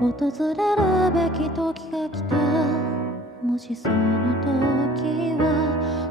訪れるべき時が来た。もしその時は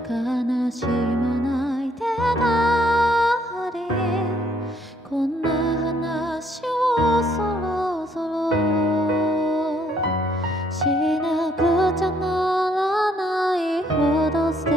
悲しまないでなり。こんな話をそろそろ。しなくちゃならないほど素敵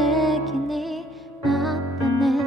になったね。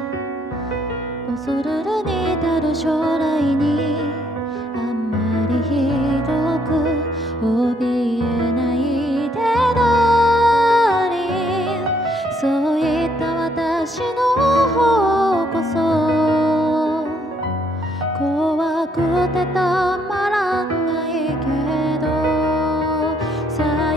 恐るるに至る将来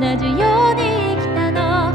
じように生きたの。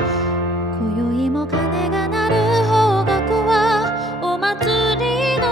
今宵も鐘が鳴る方角はお祭りの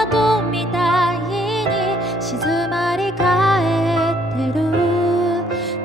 後みたいに静まり返ってる。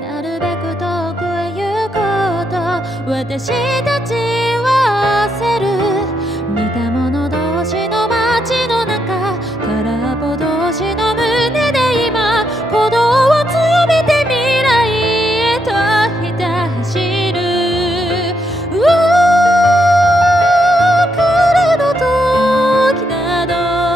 なるべく遠くへ行こうと私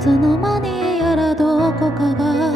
つの間にやらどこかが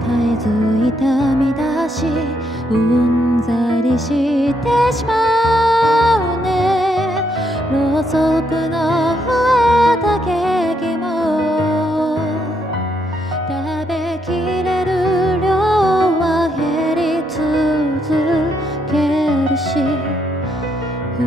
絶えず痛み出しうんざりしてしまうね。ろうそくの増えた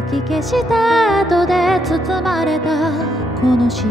き消した後で包まれたこの幸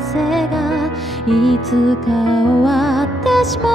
せがいつか終わってしま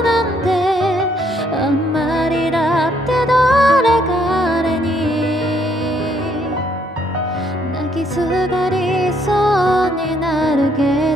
うなんてあんまりだって誰彼に泣きすがりそうになるけど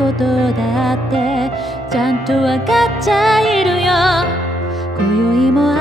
ことだってちゃんとわかっちゃいるよ。今宵も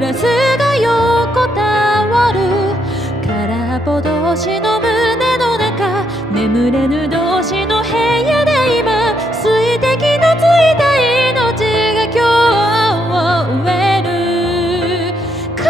グラスが横たわる。空っぽ同士の胸の中。眠れぬ同士の部屋で今水滴のついた命が今日を植える。解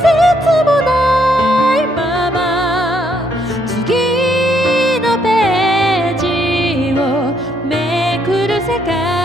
説もないまま次のページをめくる世界。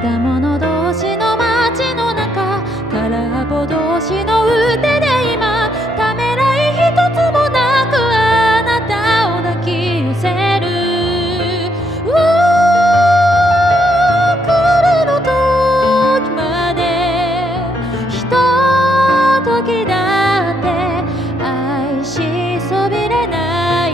たもの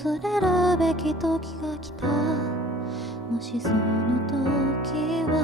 訪れるべき時が来た。もしその時は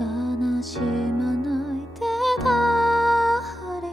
悲しまないでだり。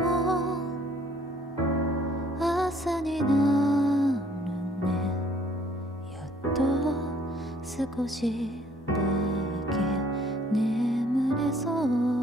もう朝になるね。やっと少しだけ眠れそう。